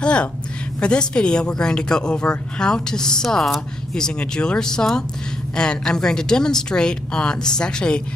Hello. For this video we're going to go over how to saw using a jeweler's saw and I'm going to demonstrate on, this is actually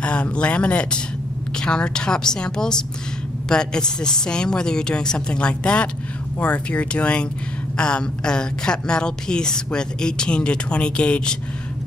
um, laminate countertop samples but it's the same whether you're doing something like that or if you're doing um, a cut metal piece with 18 to 20 gauge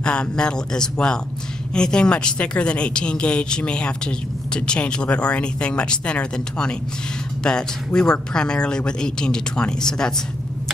um, metal as well. Anything much thicker than 18 gauge you may have to, change a little bit or anything much thinner than 20 but we work primarily with 18 to 20, so that's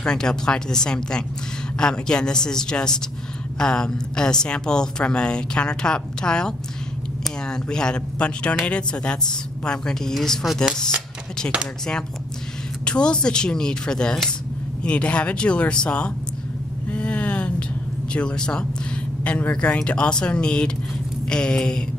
going to apply to the same thing. Um, again, this is just um, a sample from a countertop tile, and we had a bunch donated, so that's what I'm going to use for this particular example. Tools that you need for this, you need to have a jeweler saw, and jeweler saw, and we're going to also need a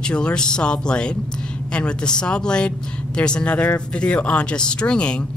jeweler's saw blade, and with the saw blade, there's another video on just stringing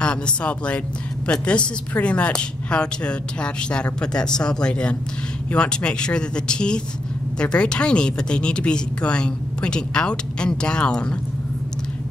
um, the saw blade, but this is pretty much how to attach that or put that saw blade in. You want to make sure that the teeth, they're very tiny, but they need to be going, pointing out and down.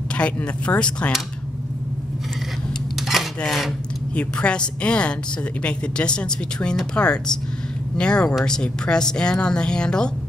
Tighten the first clamp, and then you press in so that you make the distance between the parts narrower. So you press in on the handle, and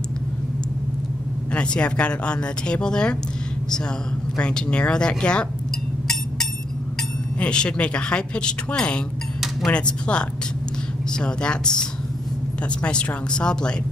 I see I've got it on the table there. So I'm going to narrow that gap and it should make a high-pitched twang when it's plucked. So that's that's my strong saw blade.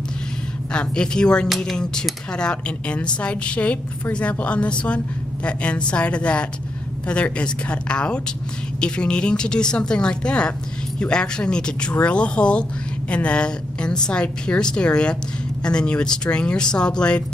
Um, if you are needing to cut out an inside shape, for example on this one, that inside of that feather is cut out. If you're needing to do something like that, you actually need to drill a hole in the inside pierced area and then you would string your saw blade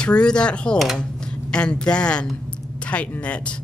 through that hole and then tighten it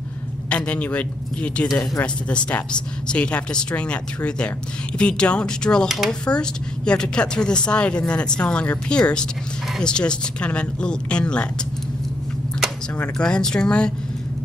and then you would you do the rest of the steps. So you'd have to string that through there. If you don't drill a hole first you have to cut through the side and then it's no longer pierced. It's just kind of a little inlet. So I'm going to go ahead and string my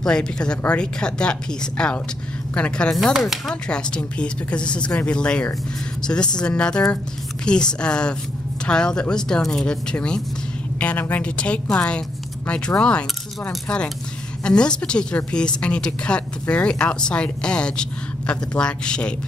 blade because I've already cut that piece out. I'm going to cut another contrasting piece because this is going to be layered. So this is another piece of tile that was donated to me and I'm going to take my my drawing. This is what I'm cutting. And this particular piece, I need to cut the very outside edge of the black shape.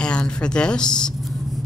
And for this,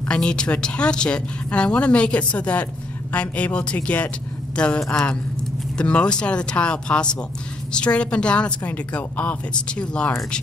I need to attach it, and I want to make it so that I'm able to get the, um, the most out of the tile possible. Straight up and down, it's going to go off. It's too large.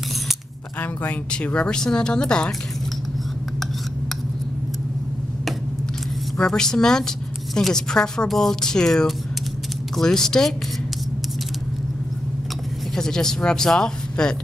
But I'm going to rubber cement on the back. Rubber cement, I think is preferable to glue stick because it just rubs off, but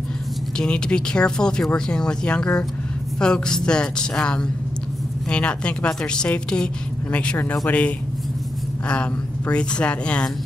do you need to be careful if you're working with younger folks that um, may not think about their safety and make sure nobody um, breathes that in.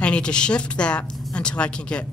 I need to shift that until I can get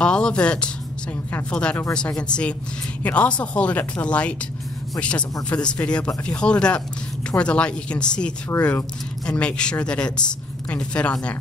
all of it, so I can kind of fold that over so I can see. You can also hold it up to the light, which doesn't work for this video, but if you hold it up toward the light, you can see through and make sure that it's going to fit on there.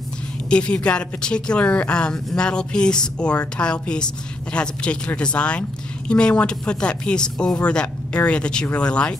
If you've got a particular um, metal piece or tile piece that has a particular design, you may want to put that piece over that area that you really like.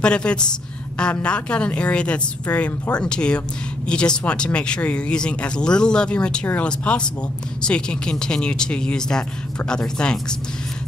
But if it's um, not got an area that's very important to you, you just want to make sure you're using as little of your material as possible so you can continue to use that for other things.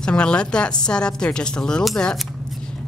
So I'm going to let that set up there just a little bit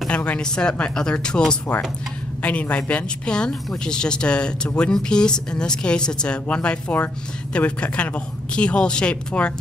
and I'm going to set up my other tools for it. I need my bench pin, which is just a, it's a wooden piece. In this case, it's a one by four that we've cut kind of a keyhole shape for.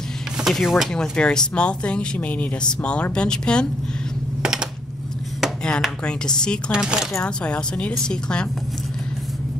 If you're working with very small things, you may need a smaller bench pin. And I'm going to C-clamp that down, so I also need a C-clamp.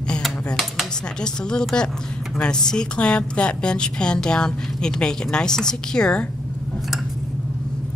And we're going to loosen that just a little bit. I'm going to C-clamp that bench pin down. Need to make it nice and secure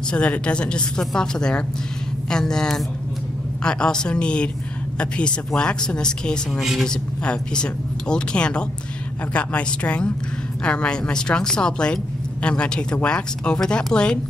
so that it doesn't just flip off of there. And then I also need a piece of wax. In this case, I'm going to use a, a piece of old candle. I've got my string, or my, my strong saw blade, and I'm going to take the wax over that blade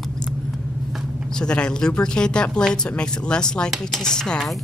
so that I lubricate that blade so it makes it less likely to snag.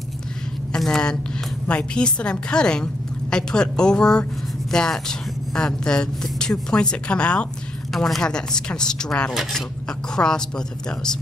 And then my piece that I'm cutting, I put over that, um, the, the two points that come out, I want to have that kind of straddle it, so across both of those.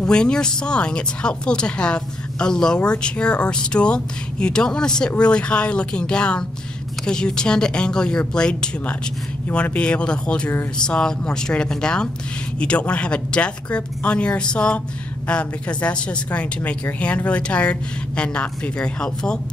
When you're sawing, it's helpful to have a lower chair or stool. You don't want to sit really high looking down because you tend to angle your blade too much. You want to be able to hold your saw more straight up and down. You don't want to have a death grip on your saw um, because that's just going to make your hand really tired and not be very helpful.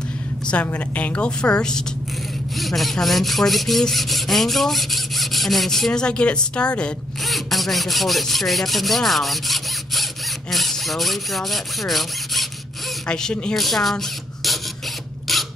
So I'm going to angle first. I'm going to come in toward the piece, angle, and then as soon as I get it started, I'm going to hold it straight up and down slowly draw that through. I shouldn't hear sounds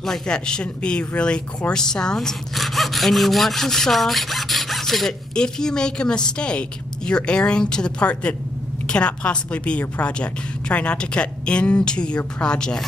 like that. Shouldn't be really coarse sounds. And you want to saw so that if you make a mistake, you're erring to the part that cannot possibly be your project. Try not to cut into your project.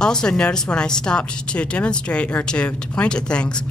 Also, notice when I stopped to demonstrate or to, to point at things,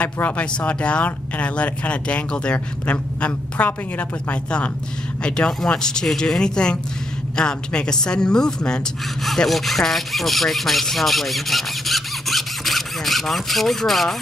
I brought my saw down and I let it kind of dangle there, but I'm, I'm propping it up with my thumb. I don't want to do anything um, to make a sudden movement that will crack or break my saw blade in half. Again, long full draw,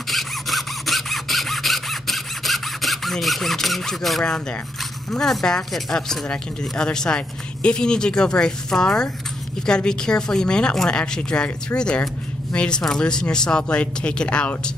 and then you continue to go around there. I'm going to back it up so that I can do the other side. If you need to go very far, you've got to be careful. You may not want to actually drag it through there. You may just want to loosen your saw blade, take it out,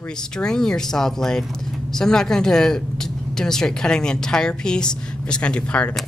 restring your saw blade. So I'm not going to, to demonstrate cutting the entire piece. I'm just going to do part of it.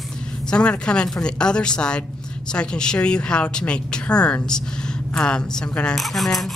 So I'm going to come in from the other side so I can show you how to make turns. Um, so I'm going to come in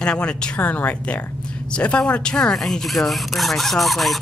and I want to turn right there. So if I want to turn, I need to go bring my saw blade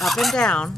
up and down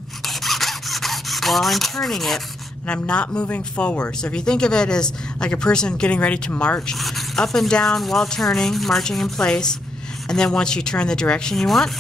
while I'm turning it and I'm not moving forward. So if you think of it as like a person getting ready to march up and down while turning, marching in place, and then once you turn the direction you want,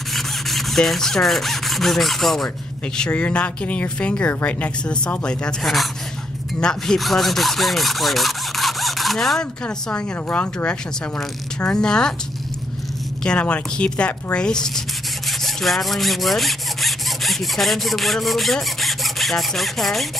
then start moving forward. Make sure you're not getting your finger right next to the saw blade. That's going to not be a pleasant experience for you. Now I'm kind of sawing in a wrong direction, so I want to turn that. Again, I want to keep that braced, straddling the wood. If you cut into the wood a little bit, that's okay.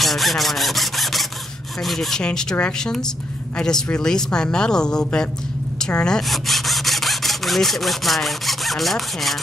So again, I want to, if I need to change directions, I just release my metal a little bit, turn it, release it with my, my left hand.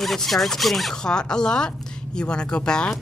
If it starts getting caught a lot, you want to go back,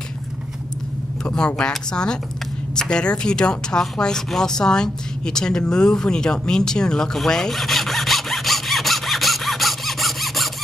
put more wax on it. It's better if you don't talk while sawing. You tend to move when you don't mean to and look away.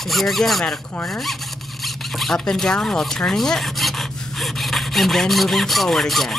So here again, I'm at a corner, up and down while turning it, and then moving forward again.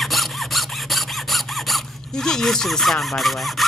You get used to the sound, by the way.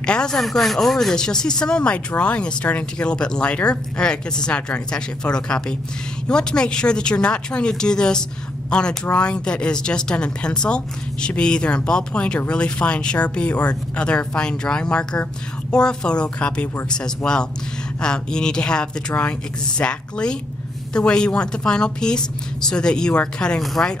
As I'm going over this, you'll see some of my drawing is starting to get a little bit lighter. All right, because it's not a drawing, it's actually a photocopy. You want to make sure that you're not trying to do this on a drawing that is just done in pencil. It should be either in ballpoint or really fine Sharpie or other fine drawing marker, or a photocopy works as well. Um, you need to have the drawing exactly the way you want the final piece so that you are cutting right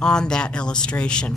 on that illustration.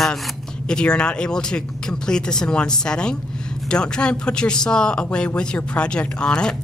Um, if you're not able to complete this in one setting, don't try and put your saw away with your project on it.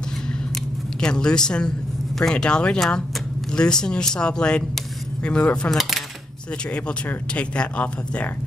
Again, loosen, bring it all the way down, loosen your saw blade, remove it from the clamp so that you're able to take that off of there.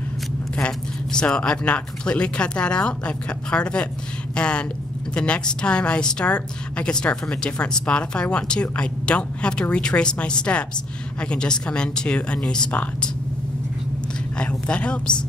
Okay, so I've not completely cut that out. I've cut part of it, and the next time I start, I could start from a different spot if I want to. I don't have to retrace my steps. I can just come into a new spot. I hope that helps.